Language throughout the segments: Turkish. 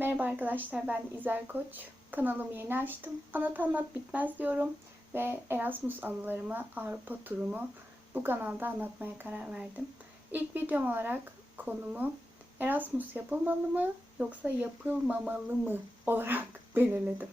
Merhaba arkadaşlar ben İzel Koç. Kanalımı yeni açtım. Anlat anlat bitmez diyorum. Ve Erasmus anılarımı, Avrupa turumu bu kanalda anlatmaya karar verdim. İlk videom olarak konumu Erasmus yapılmalı mı yoksa yapılmamalı mı olarak belirledim.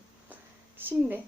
Şimdi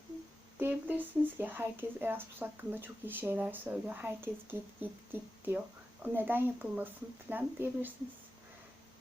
diyebilirsiniz ki herkes Erasmus hakkında çok iyi şeyler söylüyor. Herkes git git git diyor. O neden yapılmasın falan diyebilirsiniz.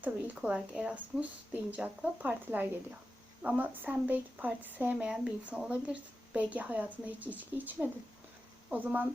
Tabii ilk olarak Erasmus deyince akla partiler geliyor. Ama sen belki parti sevmeyen bir insan olabilirsin. Belki hayatında hiç içki içmedin. O zaman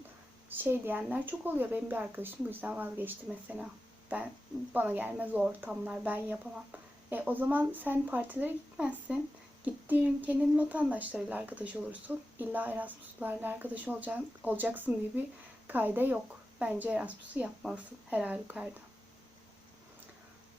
şey diyenler çok oluyor. Benim bir arkadaşım bu yüzden vazgeçti mesela. Ben bana gelmez o ortamlar, ben yapamam. E, o zaman sen partilere gitmezsin. Gittiğin ülkenin vatandaşlarıyla arkadaş olursun. İlla Erasmus'larla arkadaş olacaksın, olacaksın diye bir kaide yok. Bence Erasmus'u yapmalısın her halükarda.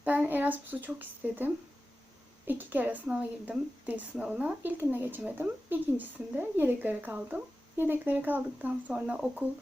Ben Erasmus'u çok istedim. İki kere sınava girdim dil sınavına. İlkinde geçemedim. İkincisinde yedeklere kaldım. Yedeklere kaldıktan sonra okul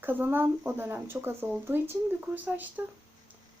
kazanan o dönem çok az olduğu için bir kurs açtı.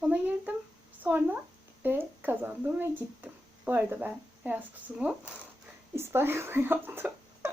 Ona girdim. Sonra ve kazandım ve gittim. Bu arada ben Erasmus'umu İspanya'da yaptım.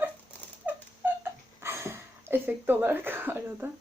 Efekt olarak arada.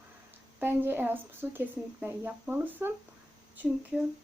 Bence Erasmus'u kesinlikle yapmalısın. Çünkü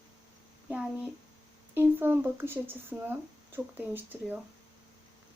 yani insanın bakış açısını çok değiştiriyor.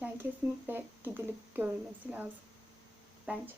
Yani kesinlikle gidilip görülmesi lazım. Bence.